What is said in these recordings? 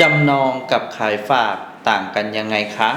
จำนองกับขายฝากต่างกันยังไงคะ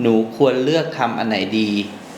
หนูควรเลือกทำอันไหนดี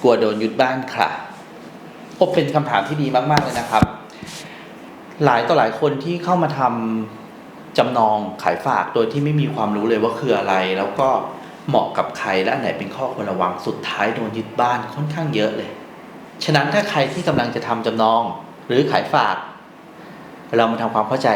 กลัวโดนยึดบ้านค่ะโอ้เป็นคำถามที่ดีมาก ๆ เลยนะครับ หลายต่อหลายคนที่เข้ามาทำจำนองขายฝากโดยที่ไม่มีความรู้เลยว่าคืออะไร แล้วก็เหมาะกับใครและอันไหนเป็นข้อควรระวังสุดท้ายโดนยึดบ้านค่อนข้างเยอะเลย ฉะนั้นถ้าใครที่กำลังจะทำจำนองหรือขายฝาก เรามาทำความเข้าใจ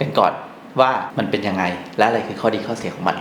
กันก่อน ว่ามันเป็นยังไง และอะไรคือข้อดีข้อเสียของมัน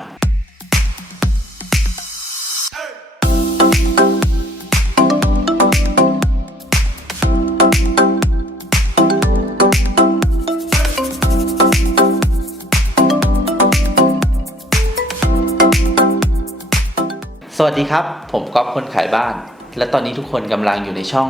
สวัสดีครับ ผมก๊อฟคนขายบ้าน และตอนนี้ทุกคนกำลังอยู่ในช่อง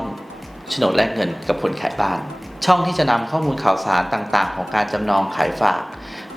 โฉนดแลกเงินกับคนขายบ้าน ช่องที่จะนำข้อมูลข่าวสารต่างๆ ของการจำนองขายฝาก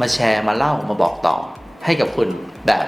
มาแชร์มาเล่ามาบอกต่อ ให้กับคุณแบบ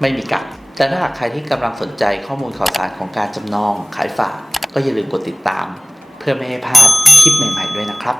ไม่มีกักแต่ถ้าหากใครที่กำลังสนใจข้อมูลข่าวสารของการจำนองขายฝากก็อย่าลืมกดติดตาม เพื่อไม่ให้พลาดคลิปใหม่ๆด้วยนะครับ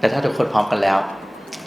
และถ้าทุกคนพร้อมกันแล้ว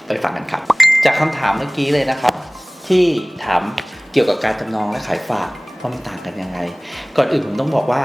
ไปฟังกันครับ จากคำถามเมื่อกี้เลยนะครับ ที่ถามเกี่ยวกับการจำนองและขายฝากว่ามันต่างกันยังไง ก่อนอื่นผมต้องบอกว่า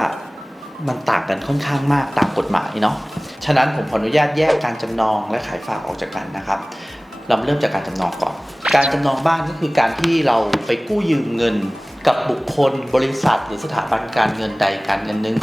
มันต่างกันค่อนข้างมากตามกฎหมายเนาะ ฉะนั้นผมขออนุญาตแยกการจำนองและขายฝากออกจากกันนะครับ เราเริ่มจากการจำนองก่อน การจำนองบ้านก็คือการที่เราไปกู้ยืมเงินกับบุคคล บริษัท หรือสถาบันการเงินใดการเงินหนึ่ง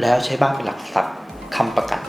แล้วใช้บ้านเป็นหลักทรัพย์ค้ำประกัน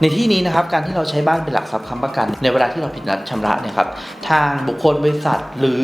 ในที่นี้นะครับการที่เราใช้บ้านเป็นหลักทรัพย์ค้ำประกัน ในเวลาที่เราผิดนัดชำระเนี่ยครับทางบุคคลบริษัทหรือ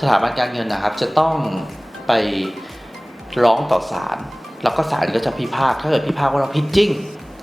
สถาบันการเงินนะครับ จะต้องไปร้องต่อศาลแล้วก็ศาลก็จะพิพากถ้าเกิดพิพากว่าเราผิดจริง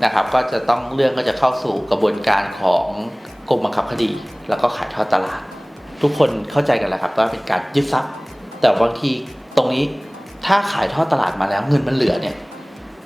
นะครับ ก็จะต้องเรื่องก็จะเข้าสู่กระบวนการของ กรมบังคับคดี แล้วก็ขายทอดตลาด ทุกคนเข้าใจกันแล้วครับว่าเป็นการยึดทรัพย์ แต่บางทีตรงนี้ถ้าขายทอดตลาดมาแล้วเงินมันเหลือเนี่ย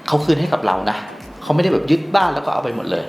เขาคืนให้กับเรานะเขาไม่ได้แบบยึดบ้านแล้วก็เอาไปหมดเลย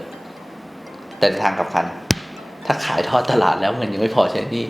แต่ทางกลับกัน ถ้าขายทอดตลาดแล้วเงินยังไม่พอใช้หนี้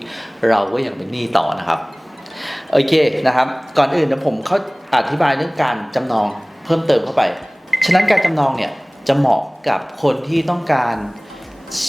เราก็ยังเป็นหนี้ต่อนะครับโอเคนะครับ ก่อนอื่นเดี๋ยวผมเขาอธิบายเรื่องการจำนองเพิ่มเติมเข้าไป ฉะนั้นการจำนองเนี่ยจะเหมาะกับคนที่ต้องการ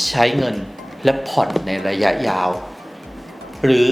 ใช้เงินและผ่อนในระยะยาว หรือ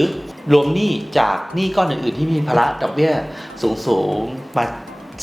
รวมหนี้จากหนี้ก้อนอื่นๆที่มีภาระดอกเบี้ยสูงๆมา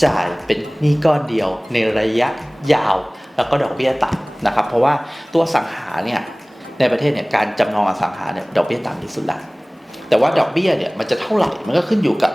จ่ายเป็นหนี้ก้อนเดียวในระยะยาว แล้วก็ดอกเบี้ยต่ำนะครับ เพราะว่าตัวสังหาเนี่ยในประเทศเนี่ยการจำนองอสังหาเนี่ยดอกเบี้ยต่ำที่สุดละแต่ว่าดอกเบี้ยเนี่ยมันจะเท่าไหร่มันก็ขึ้นอยู่กับ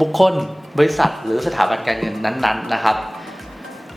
บุคคลบริษัทหรือสถาบันการเงินนั้นๆนะครับ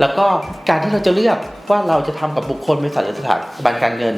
แล้วก็การที่เราจะเลือกว่าเราจะทำกับบุคคลบริษัทหรือสถาบันการเงิน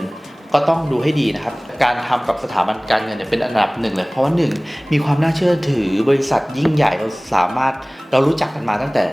ก็ต้องดูให้ดีนะครับ การทำกับสถาบันการเงินเนี่ยเป็นอันดับหนึ่งเลยเพราะว่าหนึ่งมีความน่าเชื่อถือบริษัทยิ่งใหญ่เราสามารถเรารู้จักกันมาตั้งแต่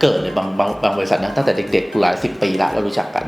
เกิดเลยบางบางบางบริษัทนะตั้งแต่เด็กๆหลายสิบปีละเรารู้จักกัน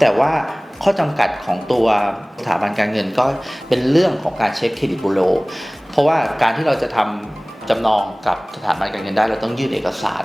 แต่ว่าข้อจำกัดของตัวสถาบันการเงินก็เป็นเรื่องของการเช็คเครดิตบูโรเพราะว่าการที่เราจะทำจำนองกับสถาบันการเงินได้เราต้องยื่นเอกสาร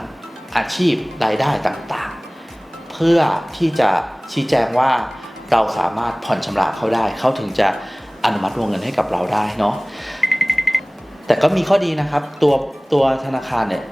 อาชีพรายได้ต่างๆ เพื่อที่จะชี้แจงว่าเราสามารถผ่อนชำระเขาได้ เขาถึงจะอนุมัติวงเงินให้กับเราได้เนาะแต่ก็มีข้อดีนะครับตัวตัวธนาคารเนี่ย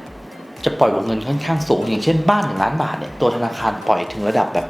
จะปล่อยวงเงินค่อนข้างสูง อย่างเช่นบ้านหนึ่งล้านบาทเนี่ยตัวธนาคารปล่อยถึงระดับแบบ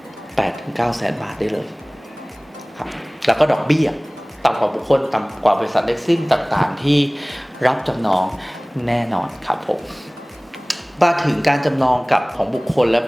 8ถึง9แสนบาทได้เลยครับแล้วก็ดอกเบี้ยต่ำกว่าบุคคลต่ำกว่าบริษัทเล็กซิ่งต่างๆ ที่รับจำนองแน่นอนครับผม มาถึงการจำนองกับของบุคคลและ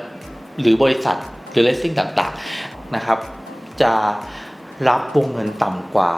หรือบริษัทหรือเลสซิ่งต่างๆนะครับ จะรับวงเงินต่ำกว่า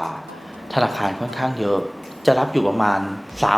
ธนาคารค่อนข้างเยอะ จะรับอยู่ประมาณ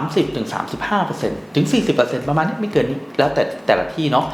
30-35%ถึง35%ถึง 40%ประมาณนี้ไม่เกินนี้แล้วแต่แต่ละที่เนาะ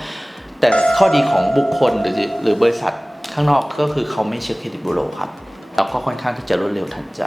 แต่ข้อดีของบุคคลหรือหรือบริษัทข้างนอกก็คือเขาไม่เช็คเครดิตบูโรครับแล้วก็ค่อนข้างที่จะรวดเร็วทันใจ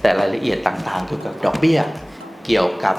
แต่รายละเอียดต่างๆเกี่ยวกับดอกเบี้ย เกี่ยวกับ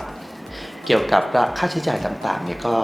เกี่ยวกับค่าใช้จ่ายต่างๆเนี่ยก็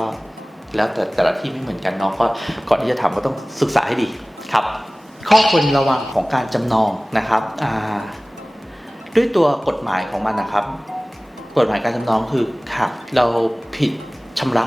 แล้วแต่แต่ละที่ไม่เหมือนกันเนาะก็ก่อนที่จะทำก็ต้องศึกษาให้ดีครับ ข้อควรระวังของการจำนองนะครับด้วยตัวกฎหมายของมันนะครับ กฎหมายการจำนองคือหากเราผิดชำระ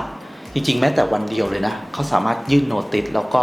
จริงๆ แม้แต่วันเดียวเลยนะเขาสามารถยื่นโนติสแล้วก็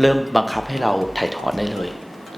เริ่มบังคับให้เราถ่ายถอนได้เลย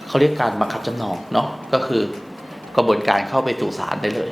เขาเรียกการบังคับจำนองเนาะก็คือกระบวนการเข้าไปสู่ศาลได้เลย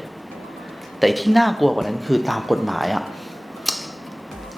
แต่ที่น่ากลัวกว่านั้นคือตามกฎหมายอะ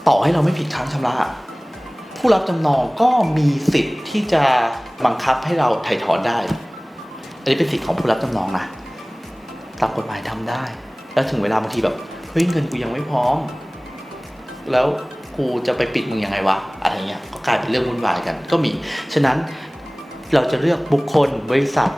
ต่อให้เราไม่ผิดค้างชำระ ผู้รับจำนองก็มีสิทธิ์ที่จะบังคับให้เราไถ่ถอนได้ อันนี้เป็นสิทธิ์ของผู้รับจำนองนะตามกฎหมายทำได้ แล้วถึงเวลาบางทีแบบเฮ้ยเงินกูยังไม่พร้อม แล้วกูจะไปปิดมึงยังไงวะอะไรเงี้ยก็กลายเป็นเรื่องวุ่นวายกัน ก็มี ฉะนั้นเราจะเลือกบุคคลบริษัท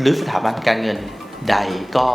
หรือสถาบันการเงินใดก็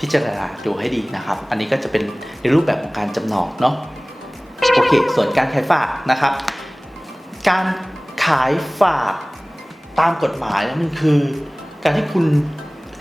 พิจารณาดูให้ดีนะครับ อันนี้ก็จะเป็นในรูปแบบของการจำนองเนาะโอเค ส่วนการขายฝากนะครับ การขายฝากตามกฎหมายนะมันคือ การที่คุณ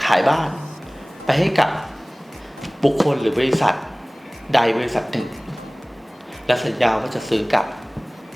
ขายบ้าน ไปให้กับบุคคลหรือบริษัทใดบริษัทหนึ่ง และสัญญาว่าจะซื้อกับ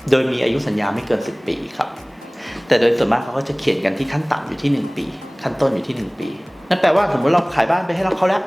โดยมีอายุสัญญาไม่เกิน 10 ปีครับ แต่โดยส่วนมากเขาก็จะเขียนกันที่ขั้นต่ำอยู่ที่ 1 ปี ขั้นต้นอยู่ที่ 1 ปี นั่นแปลว่าสมมติเราขายบ้านไปให้เราเขาแล้ว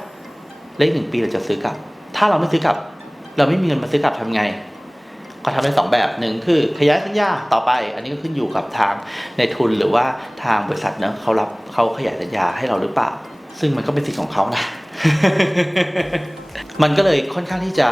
เลขหนึ่งปีเราจะซื้อกลับ ถ้าเราไม่ซื้อกลับ เราไม่มีเงินมาซื้อกลับทำไง ก็ทำได้สองแบบหนึ่งคือขยายสัญญาต่อไป อันนี้ก็ขึ้นอยู่กับทางในทุนหรือว่าทางบริษัทเนะเขารับเขาขยายสัญญาให้เราหรือเปล่า ซึ่งมันก็เป็นสิทธิ์ของเขานะ มันก็เลยค่อนข้างที่จะ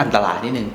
อันตรายนิดนึง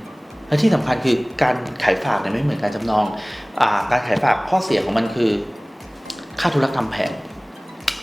และที่สำคัญคือการขายฝากเนี่ยไม่เหมือนการจำนองอการขายฝากข้อเสียของมันคือ ค่าธุรกรรมแพง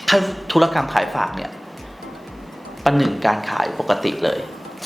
ค่าธุรกรรมขายฝากเนี่ยปันหนึ่งการขายปกติเลย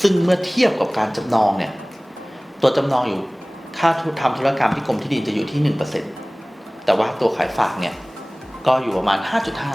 ซึ่งเมื่อเทียบกับการจำนองเนี่ย ตัวจำนองอยู่ค่าทำธุรกรรมที่กรมที่ดินจะอยู่ที่หนึ่งเปอร์เซ็นแต่ว่าตัวขายฝากเนี่ย ก็อยู่ประมาณห้าจุดห้า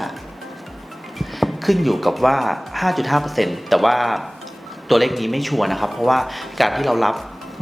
ขึ้นอยู่กับว่าห้าจุดห้าเปอร์เซ็นแต่ว่าตัวเลขนี้ไม่ชัวร์นะครับ เพราะว่าการที่เรารับ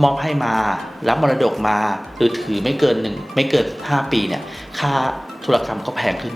มอบให้มา รับมรดกมา หรือถือไม่เกินหนึ่งไม่เกินห้าปีเนี่ย ค่าธุรกรรมก็แพงขึ้น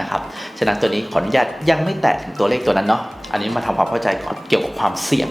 นะครับฉะนั้นตัวนี้ขออนุญาตยังไม่แตะถึงตัวเลขตัวนั้นเนาะอันนี้มาทำความเข้าใจก่อนเกี่ยวกับความเสี่ยง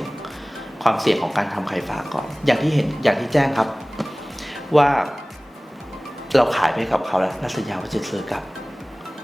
ความเสี่ยงของการทำขายฝาก่อน อย่างที่เห็นอย่างที่แจ้งครับ ว่าเราขายไปกับเขาแล้วแล้วสัญญาว่าจะซื้อกลับ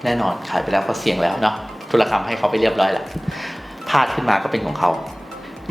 แน่นอนขายไปแล้วก็เสี่ยงแล้วเนาะธุรกรรมให้เขาไปเรียบร้อยแล้วพลาดขึ้นมาก็เป็นของเขา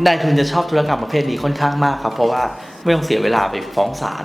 นายทุนจะชอบธุรกรรมประเภทนี้ค่อนข้างมากครับ เพราะว่าไม่ต้องเสียเวลาไปฟ้องศาล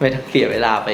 ไม่ต้องเสียเวลาไป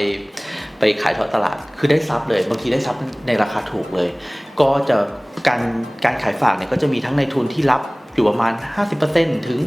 ไปขายทอดตลาด คือได้ทรัพย์เลย บางทีได้ทรัพย์ในราคาถูกเลย ก็จะการการขายฝากเนี่ยก็จะมีทั้งในทุนที่รับอยู่ประมาณ 50%ถึง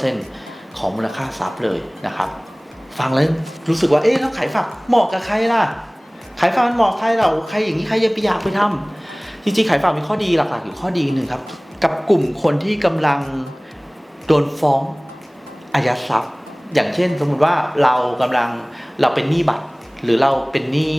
70%ของมูลค่าทรัพย์เลยนะครับ ฟังแล้วรู้สึกว่า เอ๊ะแล้วขายฝากเหมาะกับใครล่ะ ขายฝากมันเหมาะใครเราใครอย่างนี้ใครยังไปอยากไปทำจริงๆขายฝากมีข้อดีหลักๆอยู่ข้อดีหนึ่งครับ กับกลุ่มคนที่กำลังโดนฟ้องอายัดทรัพย์ อย่างเช่น สมมติว่าเรากำลังเราเป็นหนี้บัตร หรือเราเป็นหนี้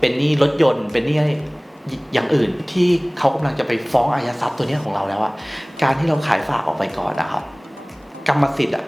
เป็นหนี้รถยนต์ เป็นหนี้อย่างอื่นที่เขากำลังจะไปฟ้องอายัดทรัพย์ตัวนี้ของเราแล้วอะการที่เราขายฝากออกไปก่อนนะครับ กรรมสิทธิ์อะ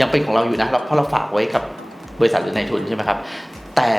ยังเป็นของเราอยู่นะเพราะเราฝากไว้กับบริษัทหรือนายทุนใช่ไหมครับ แต่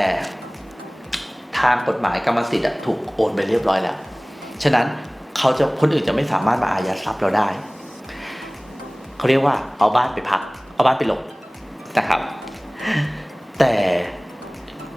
ทางกฎหมายกรรมสิทธิ์อะถูกโอนไปเรียบร้อยแล้ว ฉะนั้นเขาจะคนอื่นจะไม่สามารถมาอายัดทรัพย์เราได้ เขาเรียกว่าเอาบ้านไปพัก เอาบ้านไปหลบนะครับ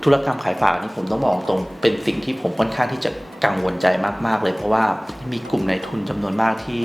ธุรกรรมขายฝากนี่ผมต้องบอกตรงเป็นสิ่งที่ผมค่อนข้างที่จะกังวลใจมาก ๆ เลย เพราะว่ามีกลุ่มนายทุนจำนวนมากที่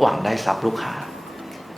หวังได้ทรัพย์ลูกค้า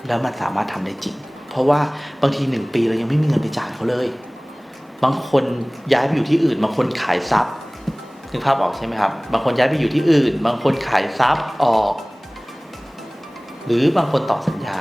แล้วมันสามารถทำได้จริง เพราะว่าบางทีหนึ่งปีเรายังไม่มีเงินไปจ่ายเขาเลย บางคนย้ายไปอยู่ที่อื่น บางคนขายทรัพย์นึกภาพออกใช่ไหมครับ บางคนย้ายไปอยู่ที่อื่น บางคนขายทรัพย์ออก หรือบางคนต่อสัญญา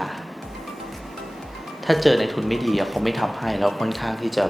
ถ้าเจอในทุนไม่ดีเขาไม่ทำให้แล้วค่อนข้างที่จะ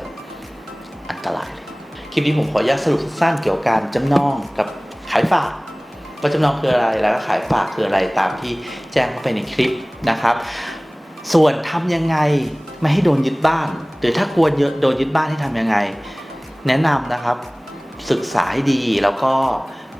อันตรายเลยคลิปนี้ผมขออนุญาตสรุปสั้นเกี่ยวกับการจำนองกับขายฝากว่าจำนองคืออะไรแล้วก็ขายฝากคืออะไรตามที่แจ้งเข้าไปในคลิปนะครับ ส่วนทำยังไงไม่ให้โดนยึดบ้าน หรือถ้ากลัวเยอะโดนยึดบ้านให้ทำยังไง แนะนำนะครับศึกษาให้ดีแล้วก็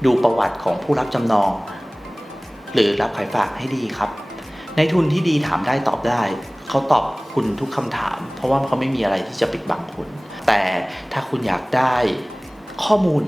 ดูประวัติของผู้รับจำนอง หรือรับขายฝากให้ดีครับ ในทุนที่ดีถามได้ตอบได้ เขาตอบคุณทุกคำถาม เพราะว่าเขาไม่มีอะไรที่จะปิดบังคุณ แต่ถ้าคุณอยากได้ข้อมูล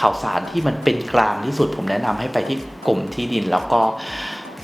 ข่าวสารที่มันเป็นกลางที่สุด ผมแนะนำให้ไปที่กรมที่ดิน แล้วก็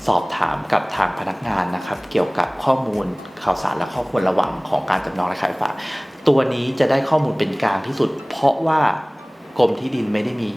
สอบถามกับทางพนักงานนะครับ เกี่ยวกับข้อมูลข่าวสารและข้อควรระวังของการจำนองและขายฝาก ตัวนี้จะได้ข้อมูลเป็นกลางที่สุด เพราะว่ากรมที่ดินไม่ได้มี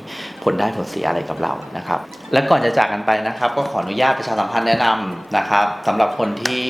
ผลได้ผลเสียอะไรกับเรานะครับ และก่อนจะจากกันไปนะครับ ก็ขออนุญาตประชาสัมพันธ์แนะนำนะครับสำหรับคนที่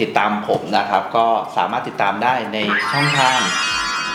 ติดตามผมนะครับ ก็สามารถติดตามได้ในช่องทาง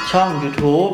ช่อง YouTube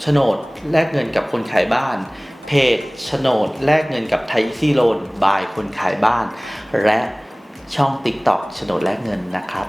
โฉนดแลกเงินกับคนขายบ้าน เพจโฉนดแลกเงินกับไทยซี่โลนบายคนขายบ้าน และช่อง TikTok โฉนดแลกเงินนะครับ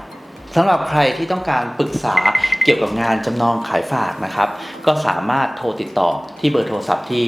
สำหรับใครที่ต้องการปรึกษาเกี่ยวกับงานจำนองขายฝากนะครับ ก็สามารถโทรติดต่อที่เบอร์โทรศัพท์ที่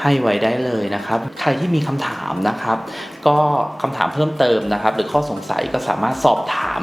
ให้ไว้ได้เลยนะครับ ใครที่มีคำถามนะครับ ก็คำถามเพิ่มเติมนะครับ หรือข้อสงสัยก็สามารถสอบถาม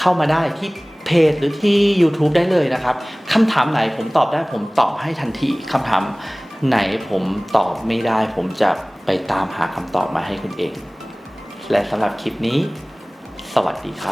เข้ามาได้ที่ เพจหรือที่ YouTube ได้เลยนะครับคำถามไหนผมตอบได้ผมตอบให้ทันทีคำถามไหนผมตอบไม่ได้ ผมจะไปตามหาคำตอบมาให้คุณเอง และสำหรับคลิปนี้ สวัสดีครับ